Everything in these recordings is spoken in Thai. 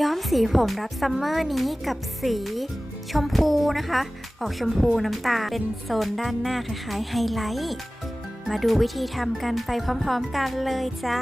ย้อมสีผมรับซัมเมอร์นี้กับสีชมพูนะคะ ออกชมพูน้ำตาลเป็นโซนด้านหน้าคล้ายๆไฮไลท์ มาดูวิธีทำกันไปพร้อมๆกันเลยจ้า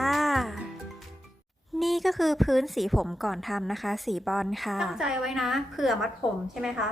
นี่ก็คือพื้นสีผมก่อนทำนะคะ สีบอลค่ะ ตั้งใจไว้นะเผื่อมัดผมใช่ไหมคะ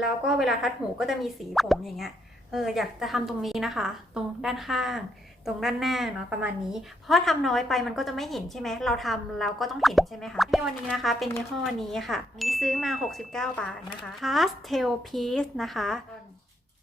แล้วก็เวลาทัดหูก็จะมีสีผมอย่างเงี้ย เอออยากจะทำตรงนี้นะคะ ตรงด้านข้าง ตรงด้านหน้าเนาะประมาณนี้ เพราะทำน้อยไปมันก็จะไม่เห็นใช่ไหม เราทำเราก็ต้องเห็นใช่ไหมคะ ในวันนี้นะคะ เป็นยี่ห้อนี้ค่ะ นี้ซื้อมา 69 บาทนะคะ Pastel Piece นะคะ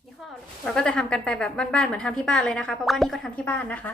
ยี่ห้อเราก็จะทำกันไปแบบบ้านๆเหมือนทำที่บ้านเลยนะคะ เพราะว่านี่ก็ทำที่บ้านนะคะ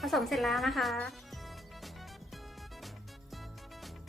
ผสมเสร็จแล้วนะคะ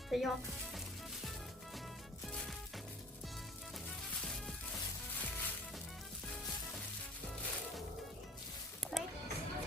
จะยก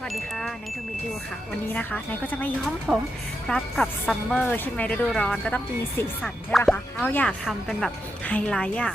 สวัสดีค่ะนายทูมิยูค่ะ วันนี้นะคะนายก็จะมาย้อมผมรับกับซัมเมอร์ใช่ไหมฤดูร้อนก็ต้องมีสีสันใช่ไหมคะเราอยากทำเป็นแบบไฮไลท์อะ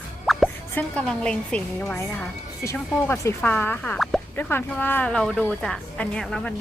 ซึ่งกำลังเล็งสีนี้ไว้นะคะ สีชมพูกับสีฟ้าค่ะ ด้วยความที่ว่าเราดูจากอันเนี้ยแล้วมัน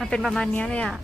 มันเป็นประมาณเนี้ยเลยอะ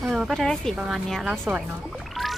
เออก็จะได้สีประมาณเนี้ยแล้วสวยเนาะ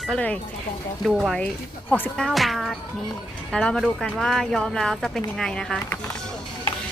ก็เลยดูไว้ 69 บาทนี่แล้วเรามาดูกันว่าย้อมแล้วจะเป็นยังไงนะคะ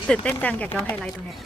ตื่นเต้นจังอยากย้อมไฮไลท์ตรงเนี้ย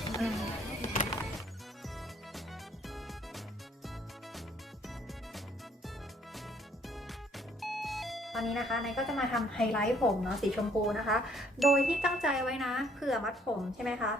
ออตอนนี้นะคะนายก็จะมาทำไฮไลท์ผมเนาะสีชมพูนะคะ โดยที่ตั้งใจไว้นะเผื่อมัดผมใช่ไหมคะ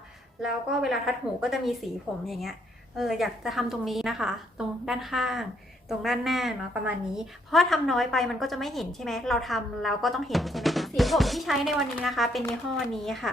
แล้วก็เวลาทัดหูก็จะมีสีผมอย่างเงี้ยเอออยากจะทำตรงนี้นะคะ ตรงด้านข้าง ตรงด้านหน้าเนาะประมาณนี้ เพราะว่าทำน้อยไปมันก็จะไม่เห็นใช่ไหมเราทำเราก็ต้องเห็นใช่ไหมสีผมที่ใช้ในวันนี้นะคะ เป็นยี่ห้อนี้ค่ะ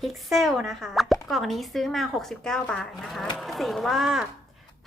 Pixel นะคะ กล่องนี้ซื้อมา 69 บาทนะคะ สีว่า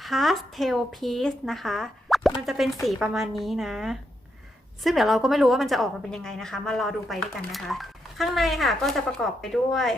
Pastel Piece นะคะ มันจะเป็นสีประมาณนี้นะ ซึ่งเดี๋ยวเราก็ไม่รู้ว่ามันจะออกมาเป็นยังไงนะคะ มารอดูไปด้วยกันนะคะ ข้างในค่ะก็จะประกอบไปด้วย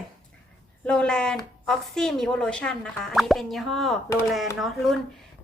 Roland Oxy Mio Lotion นะคะ อันนี้เป็นยี่ห้อ Roland เนาะรุ่น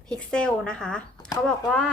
Pixel นะคะ เขาบอกว่า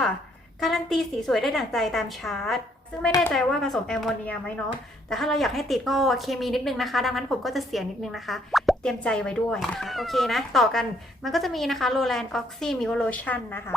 การันตีสีสวยได้ดั่งใจตามชาร์ตซึ่งไม่แน่ใจว่าผสมแอมโมเนียไหมเนาะ แต่ถ้าเราอยากให้ติดก็เคมีนิดนึงนะคะ ดังนั้นผมก็จะเสียนิดนึงนะคะ เตรียมใจไว้ด้วยนะคะ โอเคนะ ต่อกัน มันก็จะมีนะคะ Roland Oxy Mio Lotion นะคะ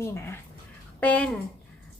นี่นะ เป็น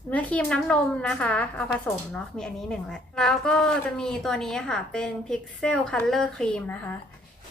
เนื้อครีมน้ำนมนะคะ เอาผสมเนาะมีอันนี้หนึ่งแหละ แล้วก็จะมีตัวนี้ค่ะ เป็น Pixel Color Cream นะคะ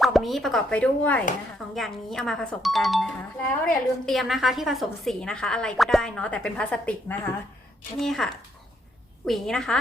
กล่องนี้ประกอบไปด้วยนะคะสองอย่างนี้เอามาผสมกันนะคะ แล้วอย่าลืมเตรียมนะคะที่ผสมสีนะคะ อะไรก็ได้เนาะแต่เป็นพลาสติกนะคะ นี่ค่ะ หวีนะคะ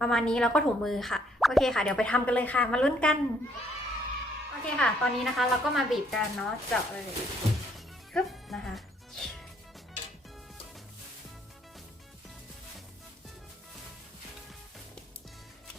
ประมาณนี้แล้วก็ถุงมือค่ะ โอเคค่ะ เดี๋ยวไปทำกันเลยค่ะ มาลุ้นกัน โอเคค่ะ ตอนนี้นะคะ เราก็มาบีบกันเนาะเจาะเลยคึบนะคะ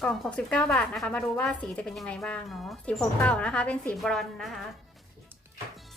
กล่อง 69 บาทนะคะ มาดูว่าสีจะเป็นยังไงบ้างเนาะ สีผมเก่านะคะ เป็นสีบรอนนะคะ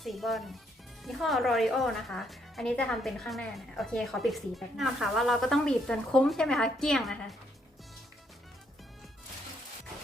สีบรอนยี่ห้อ L'Oreal นะคะ อันนี้จะทำเป็นข้างหน้านะ โอเค ขอปิดสีแป๊บนึงค่ะ ว่าเราก็ต้องบีบจนคุ้มใช่ไหมคะ เกลี้ยงนะคะ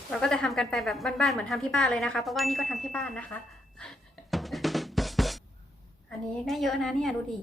เราก็จะทำกันไปแบบบ้านๆ เหมือนทำที่บ้านเลยนะคะ เพราะว่านี่ก็ทำที่บ้านนะคะ อันนี้ได้เยอะนะเนี่ยดูดิ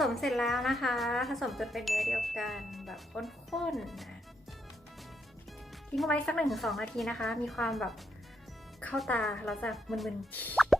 สมเสร็จแล้วนะคะ ผสมจนเป็นเนื้อเดียวกันแบบข้นๆนะทิ้งเอาไว้สักหนึ่งถึงสองนาทีนะคะ มีความแบบเข้าตาเราจะมึน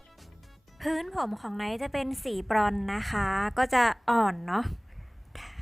ๆ พื้นผมของไนท์จะเป็นสีบรอนซ์นะคะ ก็จะอ่อนเนาะ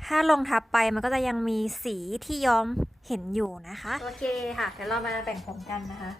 ถ้าลงทับไปมันก็จะยังมีสีที่ย้อมเห็นอยู่นะคะ โอเคค่ะเดี๋ยวเรามาแบ่งผมกันนะคะ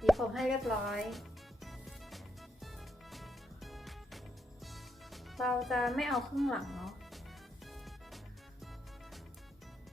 สีผมให้เรียบร้อย เราจะไม่เอาครึ่งหลังเนาะ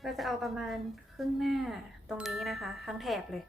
ก็จะเอาประมาณครึ่งหน้าตรงนี้นะคะทั้งแถบเลย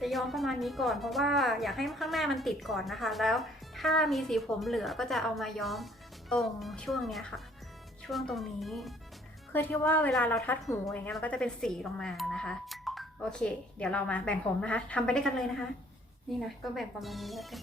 จะย้อมประมาณนี้ก่อน เพราะว่าอยากให้ข้างหน้ามันติดก่อนนะคะ แล้วถ้ามีสีผมเหลือก็จะเอามาย้อมตรงช่วงเนี้ยค่ะ ช่วงตรงนี้ เพื่อที่ว่าเวลาเราทัดหูอย่างเงี้ยมันก็จะเป็นสีลงมานะคะ โอเค เดี๋ยวเรามาแบ่งผมนะคะทำไปด้วยกันเลยนะคะ นี่นะก็แบ่งประมาณนี้แล้วกัน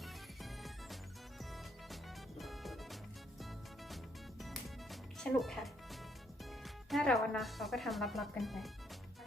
สนุกค่ะ หน้าเราอะนะเราก็ทำลับๆกันไป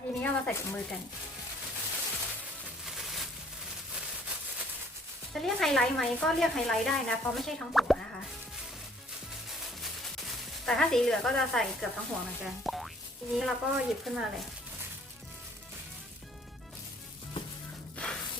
ทีนี้เอามาใส่ถุงมือกัน จะเรียกไฮไลท์ไหมก็เรียกไฮไลท์ได้นะ เพราะไม่ใช่ทั้งหัวนะคะ แต่ถ้าสีเหลืองก็จะใส่เกือบทั้งหัวเหมือนกัน ทีนี้เราก็หยิบขึ้นมาเลย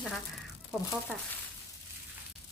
นะคะผมเข้าปาก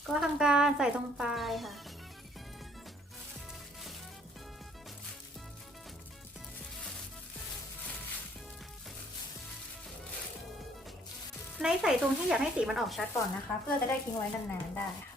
ก็ทำการใส่ตรงปลายค่ะ ในใส่ตรงที่อยากให้สีมันออกชัดก่อนนะคะ เพื่อจะได้ทิ้งไว้นานๆได้ค่ะ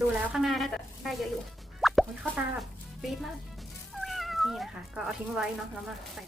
ดูแล้วข้างหน้าน่าจะได้เยอะอยู่เข้าตาแบบปี๊ดมาก นี่นะคะ ก็เอาทิ้งไว้เนาะแล้วมาใส่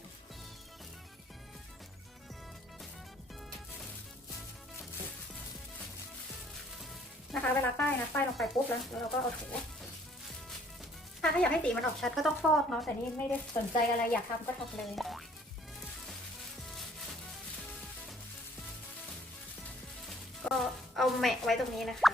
นะคะเวลาป้ายนะป้ายลงไปปุ๊บแล้วแล้วเราก็เอาถู ถ้าอยากให้สีมันออกชัดก็ต้องฟอกเนาะแต่นี่ไม่ได้สนใจอะไรอยากทำก็ทำเลยก็เอาแมะไว้ตรงนี้นะคะ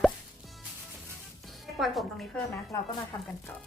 ให้ปล่อยผมตรงนี้เพิ่มนะ เราก็มาทำกันต่อ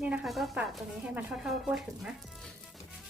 นี่นะคะก็ปาดตรงนี้ให้มันเท่าๆทั่วถึงนะ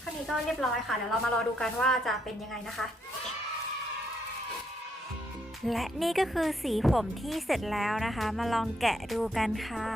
ท่านี้ก็เรียบร้อยค่ะ เดี๋ยวเรามารอดูกันว่าจะเป็นยังไงนะคะ และนี่ก็คือสีผมที่เสร็จแล้วนะคะ มาลองแกะดูกันค่ะ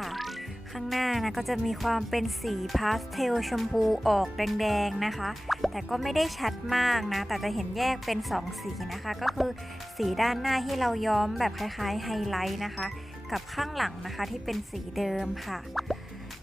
ข้างหน้านะก็จะมีความเป็นสีพาสเทลชมพูออกแดงๆนะคะ แต่ก็ไม่ได้ชัดมากนะ แต่จะเห็นแยกเป็น 2 สีนะคะ ก็คือสีด้านหน้าที่เราย้อมแบบคล้ายๆไฮไลท์นะคะ กับข้างหลังนะคะที่เป็นสีเดิมค่ะ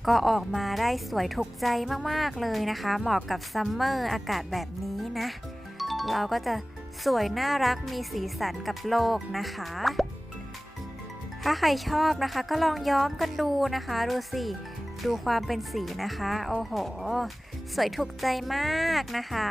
ก็ออกมาได้สวยถูกใจมากๆเลยนะคะ เหมาะกับซัมเมอร์อากาศแบบนี้นะ เราก็จะสวยน่ารักมีสีสันกับโลกนะคะ ถ้าใครชอบนะคะ ก็ลองย้อมกันดูนะคะ ดูสิดูความเป็นสีนะคะ โอ้โห สวยถูกใจมากนะคะ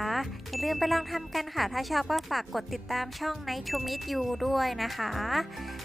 อย่าลืมไปลองทำกันค่ะ ถ้าชอบก็ฝากกดติดตามช่อง Night to Meet You ด้วยนะคะ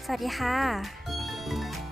สวัสดีค่ะ